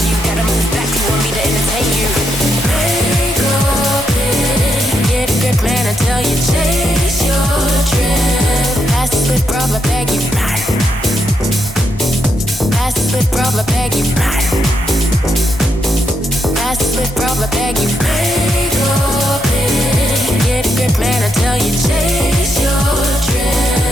you. Gotta move back, you want me to entertain you.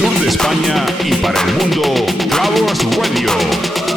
sur de España y para el mundo, Flowers Radio.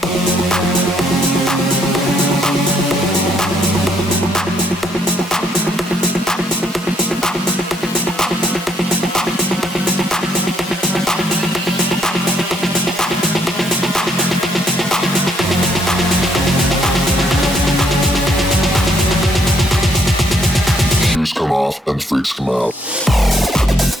mouth and freaks come out.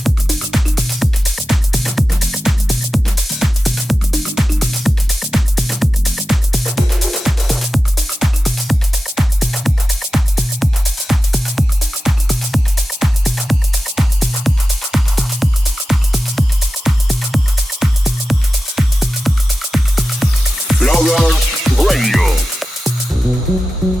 Logos Radio.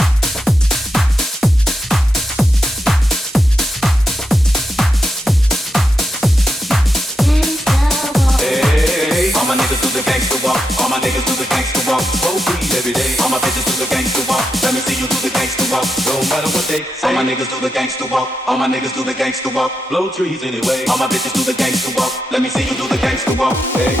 Blow trees anyway. All my bitches do the gangsta walk. Let me see you do the gangsta walk. Hey.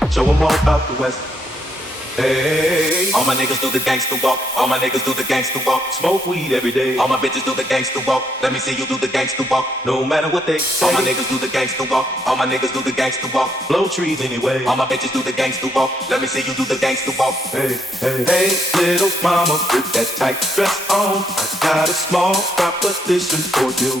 See you do the gangster walk. No matter what they say. All my niggas do the gangster walk. All my niggas do the gangster walk. Blow trees anyway. All my bitches do the gangster walk. Let me see you do the gangster walk. Hey, hey, hey, little mama with that tight dress on. I got a small proposition for you.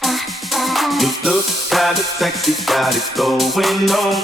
Uh-huh. You look kinda sexy, got it going on.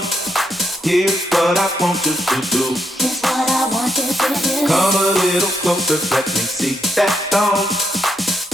Here's what I want you to do. Here's what I want you to do. Come a little closer, let me see that thong.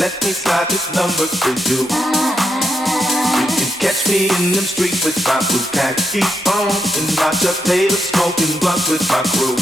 Let me slide this number to you. You can catch me in them streets with my blue khaki on and my Taylor smoking blunts with my crew.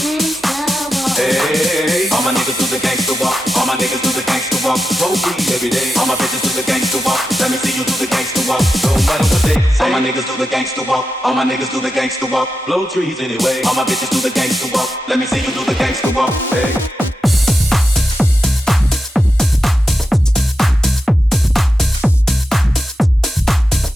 Hey, all my niggas do the gangster walk. All my niggas do the gangster walk. Smoke weed every day. All my bitches do the gangster walk. Let me see you do the gangster walk. No matter what they say. All my niggas do the gangster walk. All my niggas do the gangster walk. Blow trees anyway. All my bitches do the gangster walk. Let me see you do the gangster walk. Hey.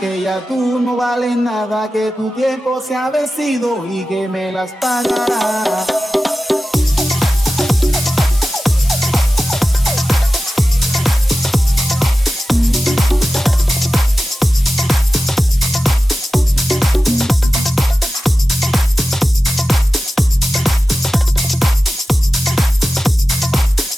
que ya tú no vales nada, que tu tiempo se ha vencido y que me las pagarás.